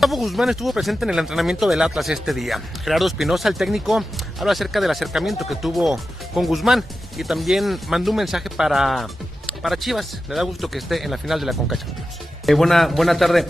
Gustavo Guzmán estuvo presente en el entrenamiento del Atlas este día. Gerardo Espinosa, el técnico, habla acerca del acercamiento que tuvo con Guzmán y también mandó un mensaje para, para Chivas. Le da gusto que esté en la final de la Conca Champions. Eh, buena, buena tarde.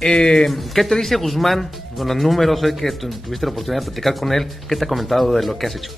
Eh, ¿Qué te dice Guzmán con los números? Hoy que tu- tuviste la oportunidad de platicar con él. ¿Qué te ha comentado de lo que has hecho?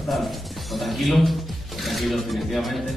Está, está tranquilo, tranquilo definitivamente.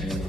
Eh,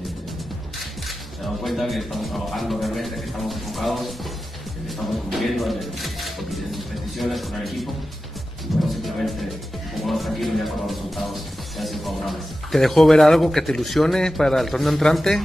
se ha dado cuenta que estamos trabajando realmente, que estamos enfocados, peticiones con el equipo. Y bueno, simplemente un poco más tranquilo ya con los resultados que han sido favorables. ¿Te dejó ver algo que te ilusione para el torneo entrante?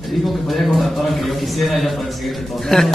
Me dijo que podía contratar al que yo quisiera ya para el siguiente torneo.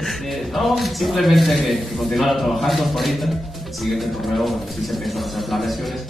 Este, no, simplemente que, que continuara trabajando hasta ahorita. El siguiente torneo sí se empiezan a hacer planeaciones.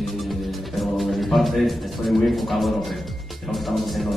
eh, pero de mi parte estoy muy enfocado en lo que, en lo que estamos haciendo hoy.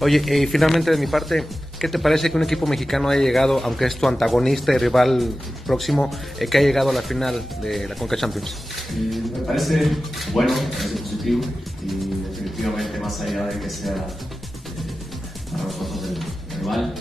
Oye, y finalmente de mi parte, ¿qué te parece que un equipo mexicano haya llegado, aunque es tu antagonista y rival próximo, eh, que haya llegado a la final de la Conca Champions? Eh, me parece bueno, me parece positivo y definitivamente más allá de que sea eh, para nosotros el rival,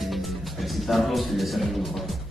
eh, felicitarlos y desearles lo mejor.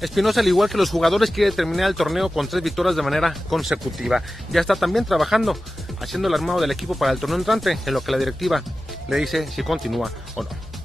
Espinosa, al igual que los jugadores, quiere terminar el torneo con tres victorias de manera consecutiva. Ya está también trabajando, haciendo el armado del equipo para el torneo entrante, en lo que la directiva le dice si continúa o no.